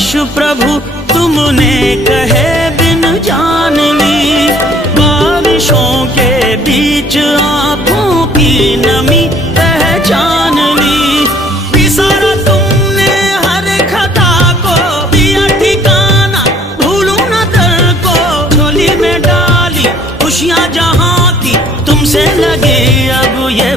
ख्वाहिश प्रभु, तुमने कहे, बिन जान ली। बारिशों के बीच आँखों की नमी पहचान ली। बिसारा तुमने हर खता को, दिया ठिकाना, भूलू न दर को। झोली में डाली, खुशियाँ जहाँ की तुमसे लगी, अब ये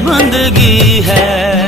बंदगी है।